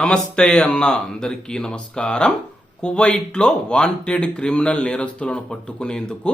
నమస్తే అన్న అందరికీ నమస్కారం. కువైట్లో వాంటెడ్ క్రిమినల్ నేరస్తులను పట్టుకునేందుకు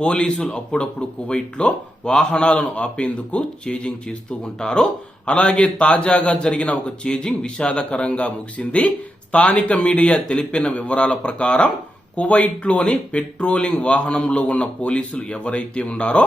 పోలీసులు అప్పుడప్పుడు కువైట్లో వాహనాలను ఆపేందుకు చేజింగ్ చేస్తూ ఉంటారు. అలాగే తాజాగా జరిగిన ఒక చేజింగ్ విషాదకరంగా ముగిసింది. స్థానిక మీడియా తెలిపిన వివరాల ప్రకారం కువైట్లోని పెట్రోలింగ్ వాహనంలో ఉన్న పోలీసులు ఎవరైతే ఉన్నారో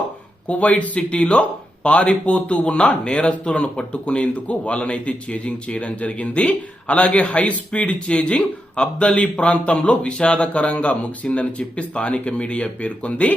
కువైట్ సిటీలో పారిపోతూ ఉన్న నేరస్తులను పట్టుకునేందుకు వాళ్ళనైతే చేజింగ్ చేయడం జరిగింది. అలాగే హై స్పీడ్ చేజింగ్ అబ్దలీ ప్రాంతంలో విషాదకరంగా ముగిసిందని చెప్పి స్థానిక మీడియా పేర్కొంది.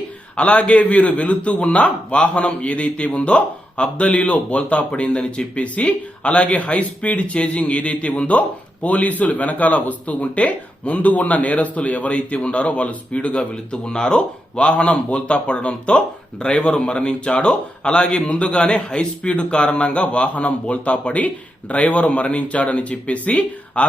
అలాగే వీరు వెళుతూ ఉన్న వాహనం ఏదైతే ఉందో అబ్దలీలో బోల్తా పడిందని చెప్పేసి అలాగే హై స్పీడ్ చేజింగ్ ఏదైతే ఉందో పోలీసులు వెనకాల వస్తూ ఉంటే ముందు ఉన్న నేరస్తులు ఎవరైతే ఉన్నారో వాళ్ళు స్పీడ్గా వెళుతూ ఉన్నారో వాహనం బోల్తా పడడంతో డ్రైవర్ మరణించాడు. అలాగే ముందుగానే హై స్పీడ్ కారణంగా వాహనం బోల్తా పడి డ్రైవర్ మరణించాడని చెప్పేసి ఆ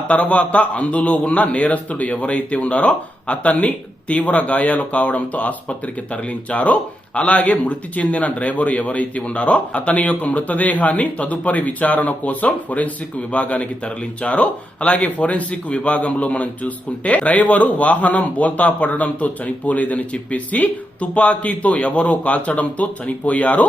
తర్వాత అందులో ఉన్న నేరస్తుడు ఎవరైతే ఉన్నారో అతన్ని తీవ్ర గాయాలు కావడంతో ఆసుపత్రికి తరలించారు. అలాగే మృతి చెందిన డ్రైవర్ ఎవరైతే ఉన్నారో అతని యొక్క మృతదేహాన్ని తదుపరి విచారణ కోసం ఫోరెన్సిక్ విభాగానికి తరలించారు. అలాగే ఫోరెన్సిక్ విభాగంలో మనం చూసుకుంటే డ్రైవరు వాహనం బోల్తా పడడంతో చనిపోలేదని చెప్పేసి తుపాకీతో ఎవరో కాల్చడంతో చనిపోయారు.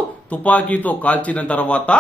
తుపాకీతో కాల్చిన తర్వాత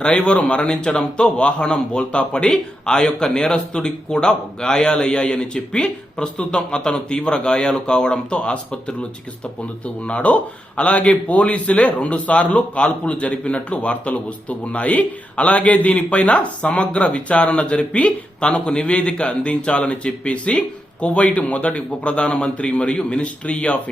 డ్రైవరు మరణించడంతో వాహనం బోల్తా పడి ఆ యొక్క నేరస్తుడికి కూడా గాయాలయ్యాయని చెప్పి ప్రస్తుతం అతను తీవ్ర గాయాలు కావడంతో ఆసుపత్రిలో చికిత్స పొందుతూ ఉన్నాడు. అలాగే పోలీసులే రెండు సార్లు కాల్పులు జరిపినట్లు వార్తలు వస్తూ ఉన్నాయి. అలాగే దీనిపైన సమగ్ర విచారణ జరిపి తనకు నివేదిక అందించాలని చెప్పేసి కువైట్ మొదటి ఉప ప్రధానమంత్రి మరియు మినిస్ట్రీ ఆఫ్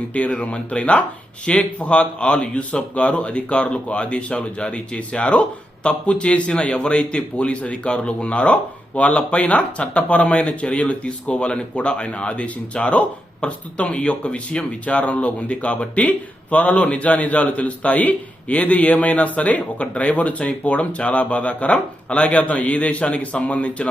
ఇంటీరియర్ మంత్రి అయిన షేక్ ఫహాద్ ఆల్ యూసఫ్ గారు అధికారులకు ఆదేశాలు జారీ చేశారు. తప్పు చేసిన ఎవరైతే పోలీస్ అధికారులు ఉన్నారో వాళ్ళపైన చట్టపరమైన చర్యలు తీసుకోవాలని కూడా ఆయన ఆదేశించారు. ప్రస్తుతం ఈ యొక్క విషయం విచారణలో ఉంది కాబట్టి త్వరలో నిజానిజాలు తెలుస్తాయి. ఏది ఏమైనా సరే ఒక డ్రైవర్ చనిపోవడం చాలా బాధాకరం. అలాగే అతను ఏ దేశానికి సంబంధించిన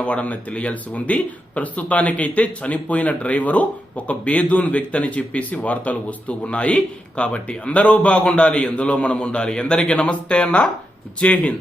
వాడని తెలియాల్సి ఉంది. ప్రస్తుతానికైతే చనిపోయిన డ్రైవరు ఒక బేదూన్ వ్యక్తి అని చెప్పేసి వార్తలు వస్తూ ఉన్నాయి. కాబట్టి అందరూ బాగుండాలి ఎందులో మనం ఉండాలి. ఎందరికీ నమస్తే అన్న. జై హింద్.